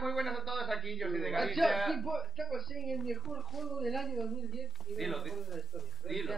muy buenas a todos aquí, yo soy de Galicia. Estamos en el mejor juego del año 2010 y Dilo, lo mejor de la historia. Dilo.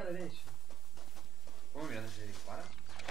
¿Cómo miras ese dispara?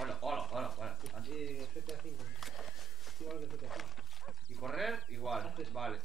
Hola, hola, hola, hola. Eh, GTA 5. Igual que GTA 5. Y correr, igual, Haces- vale.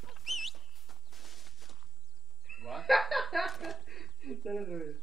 What? Dale al revés.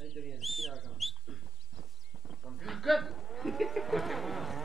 Ahí te vienes, gira la cámara. ¡Ey!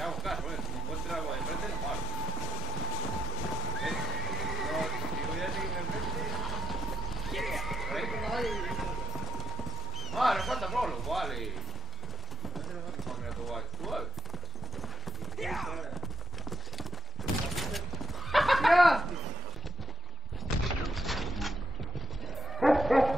Te hago caso, ¿eh? Si encuentro algo de frente, vale. ¿Ves? No, si voy a seguir de frente... ¿Ves? Ah, nos falta Rolo, vale.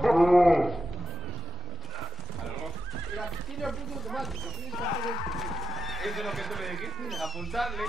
Oh, mira tiene a punto automático. Tienes que hacer. Eso es lo que tú me dijiste, apuntarle.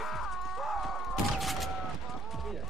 Mira.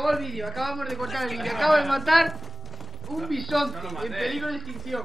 Acabó el vídeo, acabamos de cortar el vídeo. Acabo de matar un bisonte no en peligro de extinción.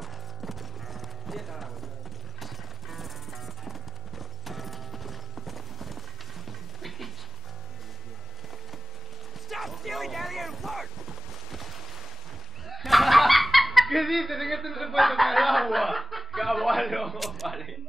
¿Qué dices? En este no se puede tocar el agua. Cabrón, vale.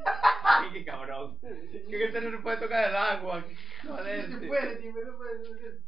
Qué cabrón. Que en este no se puede tocar el agua. Joder. No se puede, tío, no puede, no puede.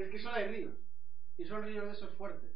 Es que solo hay ríos. Y son ríos de esos fuertes.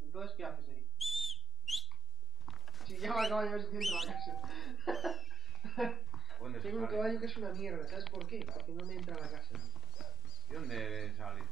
Entonces, ¿qué haces ahí? Si llama al caballo si entra a la casa. ¿Dónde Tengo un sale? caballo que es una mierda, ¿sabes por qué? Porque no me entra a la casa. ¿Y dónde sale?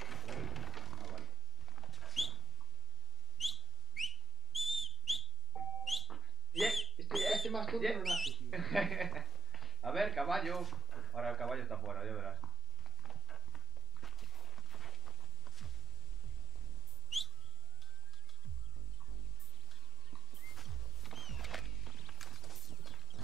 Ah, vale. Este, este más tonto Yeah. no nace, tío. A ver, caballo. Ahora el caballo está fuera, ya verás.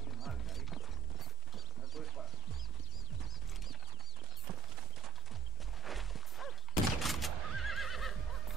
Qué mal, cariño. No puedes parar.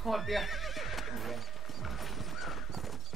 Hostia. Muy bien.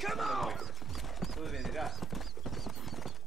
Come on! Tú me dirás.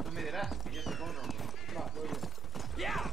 Tú me dirás que yo te corro. Va, voy yo. Yeah!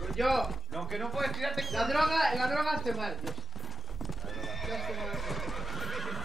Voy yo. No, que no puedes tirarte La droga, la droga hace mal. La droga.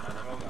La droga.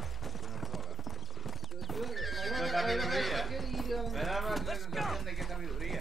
La de que sabiduría.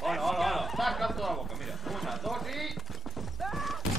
Hola, hola, hola. Saca toda la boca, mira. Una, dos y.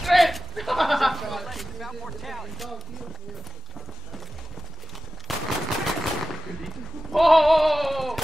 ¡Tres! ¡Oh! oh, oh, oh!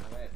A ver.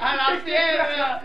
¡A la piedra!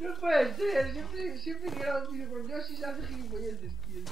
No puede ser, siempre, siempre que un vídeo con Yoshi se hace gilipolleces, tío.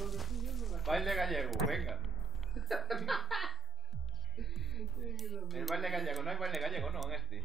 Baile gallego, venga. El baile gallego, no hay baile gallego, no, en este.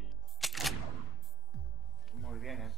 Muy bien, eh.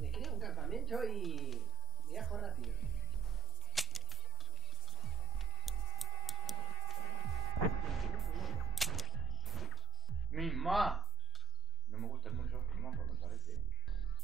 Me quedé un campamento y viajo rápido. ¡Misma! No me gusta mucho el misma por contar este.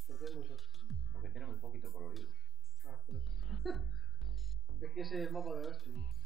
¿Por qué mucho? Porque tiene muy poquito colorido. Ah, pero... es que ese es el mapa de Western.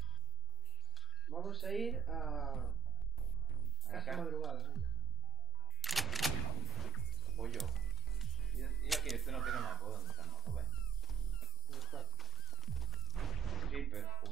Vamos a ir a. Casi Acá. madrugada. Pollo. Yo, yo que esto no tiene mapa, ¿dónde está el mapa? Ven. ¿Dónde está? Creeper. Uh.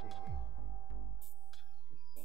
Sí. sí.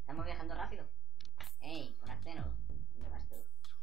Estamos viajando rápido. Ey, por aceno. ¿Dónde vas tú?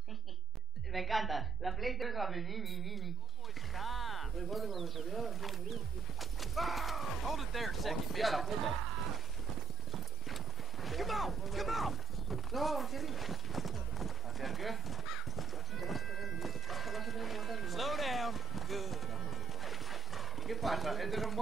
Me encanta. La Play 3 va a venir, ni, ni, ni.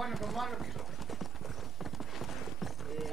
buenos, los malos que son.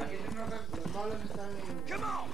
Aquí se nota los malos están en... ¡Come on!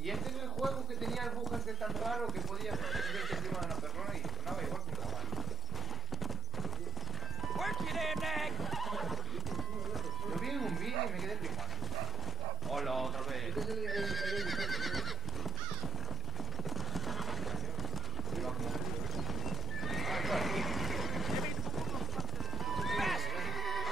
Y este es el juego que tenía agujas de tan raro que podía...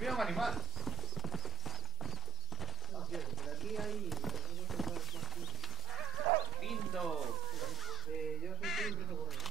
Mira un animal. Eh, yo soy tío y empiezo a correr, ¿no?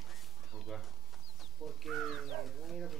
¿Por qué? Porque voy a ir a por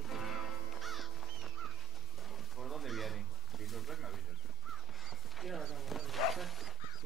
¿Por dónde viene? Si sorprende, avisas. La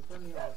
cámara,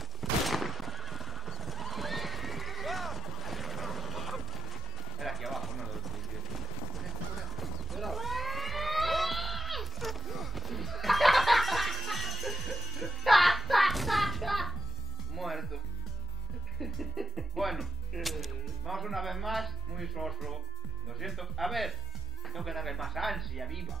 más, muy soso. Lo siento. A ver, tengo que darle más ansia viva.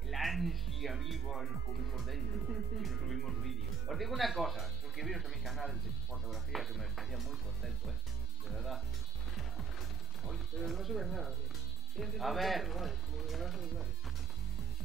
El ansia viva nos come por dentro y nos subimos vídeos. Os digo una cosa, suscribiros a mi canal de fotografía que me estaría muy contento, eh. De verdad. Uy, Pero no subes nada, tío. A ver.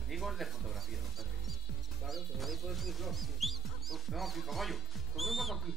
digo el de fotografía, no sé. Claro, pero ahí puedes subir vlogs, tío. Uf, no. Subimos aquí.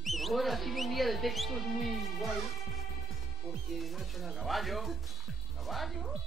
Ha sido un día de textos muy guay. Porque no he hecho nada. Caballo. Caballo. Pues.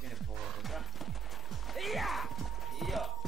Viene por detrás. Yeah! Y yo.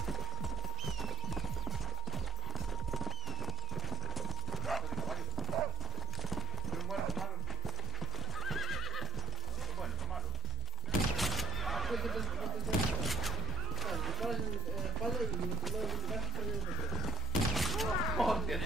Hostia.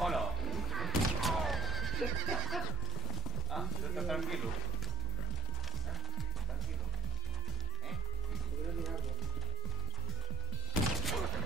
Hola. Ah, tú estás tranquilo. Tranquilo. ¿Eh?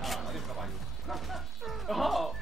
Ah, caballo. ¡Oh!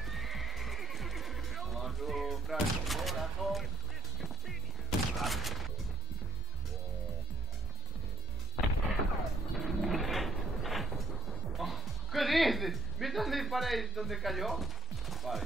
¿Qué? ¿Viste dónde disparé dónde cayó? Vale.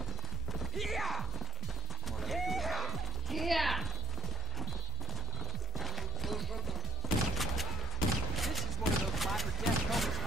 ¡Yeah! This is one of those life or death moments.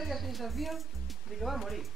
Tengo la sensación de que va a morir.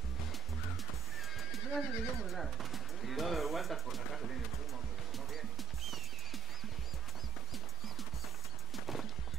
Es una sensación muy rara. Y doy vueltas por si acaso viene el puma, pero no viene.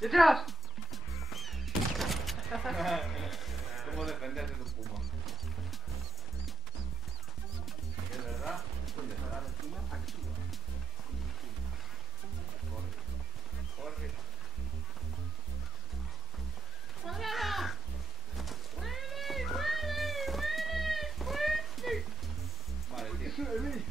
¡Detrás! ¿Cómo defenderse de un puma? ¿Es verdad? ¿Dónde está? Corre.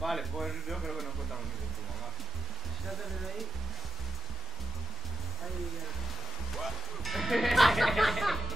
Vale, pues yo creo que no encontramos ningún puma más. Ahí. Ahí,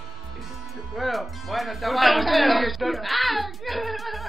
Bueno, Bueno, tío.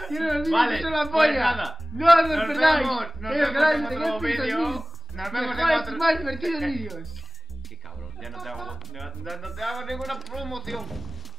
tiene los niños Vale, la pues polla. nada. No os Nos despertáis. nos Tengo vemos en otro vídeo. Nos vemos en otro. más divertidos vídeos. Qué cabrón, ya no te hago, no, no- no te hago ninguna promoción.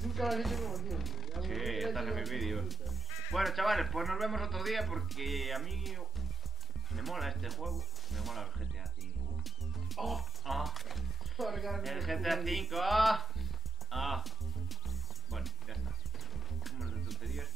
Nunca lo has hecho tío. Sí, estás en mis vídeos. Bueno, chavales, pues nos vemos otro día porque a mí me mola este juego. Me mola el GTA V. Oh, carne el GTA. V. Ah, ah. Bueno, ya está. Vamos de tonterías.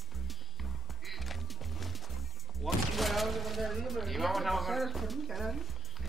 Y vamos a bajar-.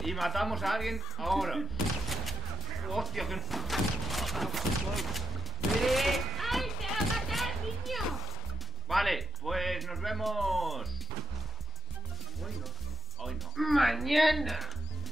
Y matamos a alguien ahora. Hostia, que. ¡Ay, Vale, pues nos vemos. Bueno. Hoy no. Mañana.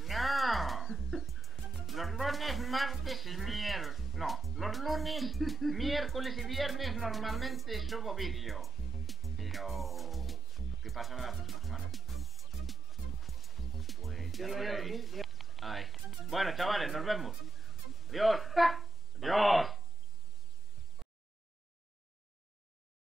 No. Los lunes, martes y miércoles. No, los lunes, miércoles y viernes normalmente subo vídeo. Pero. ¿Qué pasa la próxima semana? Pues ya lo veréis. Ay. Bueno, chavales, nos vemos. Adiós. Adiós.